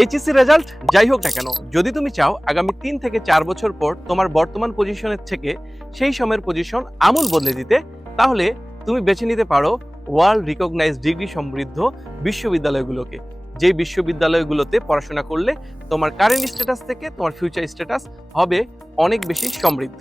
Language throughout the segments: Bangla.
এইচএসসি রেজাল্ট যাই হোক না কেন, যদি তুমি চাও আগামী তিন থেকে চার বছর পর তোমার বর্তমান পজিশনের থেকে সেই সময়ের পজিশন আমূল বদলে দিতে, তাহলে তুমি বেছে নিতে পারো ওয়ার্ল্ড রিকগনাইজ ডিগ্রি সমৃদ্ধ বিশ্ববিদ্যালয়গুলোকে। যেই বিশ্ববিদ্যালয়গুলোতে পড়াশোনা করলে তোমার কারেন্ট স্ট্যাটাস থেকে তোমার ফিউচার স্ট্যাটাস হবে অনেক বেশি সমৃদ্ধ।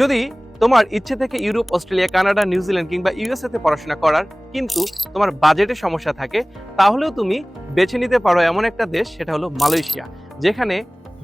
যদি তোমার ইচ্ছে থেকে Europe, Australia, Canada New Zealand কিংবা ইউএসএ তে পড়াশোনা করার কিন্তু তোমার বাজেটে সমস্যা থাকে, তাহলেও তুমি বেছে নিতে পারো এমন একটা দেশ, সেটা হলো মালয়েশিয়া, যেখানে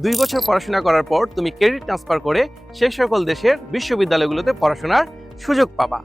দুই বছর পড়াশোনা করার পর তুমি ক্রেডিট ট্রান্সফার করে সেই সকল দেশের বিশ্ববিদ্যালয়গুলোতে পড়াশোনার সুযোগ পাবা।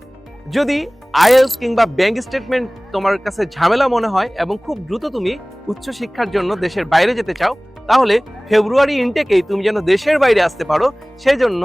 যদি আইএলস কিংবা ব্যাংক স্টেটমেন্ট তোমার কাছে ঝামেলা মনে হয় এবং খুব দ্রুত তুমি উচ্চশিক্ষার জন্য দেশের বাইরে যেতে চাও, তাহলে ফেব্রুয়ারি ইনটেকেই তুমি যেন দেশের বাইরে আসতে পারো, সেই জন্য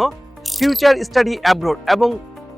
ফিউচার স্টাডি অ্যাব্রোড এবং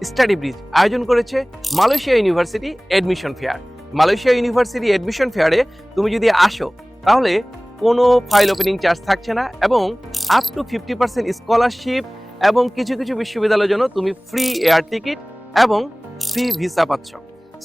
স্টাডি ব্রিজ আয়োজন করেছে Malaysia university admission fair. Malaysia university admission ফেয়ারে তুমি যদি আসো, তাহলে কোনো ফাইল ওপেনিং চার্জ থাকছে না এবং up to fifty percent scholarship এবং কিছু কিছু বিশ্ববিদ্যালয়ের জন্য তুমি ফ্রি এয়ার টিকিট এবং ফ্রি ভিসা পাচ্ছ।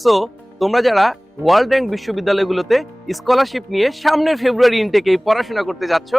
সো তোমরা যারা ওয়ার্ল্ড র্যাঙ্ক বিশ্ববিদ্যালয়গুলোতে স্কলারশিপ নিয়ে সামনের ফেব্রুয়ারি ইনটেকেই পড়াশোনা করতে যাচ্ছ।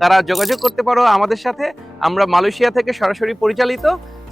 তারা যোগাযোগ করতে পারো আমাদের সাথে। আমরা মালয়েশিয়া থেকে সরাসরি পরিচালিত।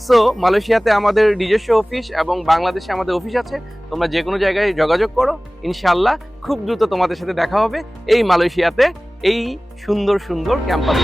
সো মালয়েশিয়াতে আমাদের নিজস্ব অফিস এবং বাংলাদেশে আমাদের অফিস আছে। তোমরা যে কোনো জায়গায় যোগাযোগ করো। ইনশাল্লাহ খুব দ্রুত তোমাদের সাথে দেখা হবে এই মালয়েশিয়াতে এই সুন্দর সুন্দর ক্যাম্পাস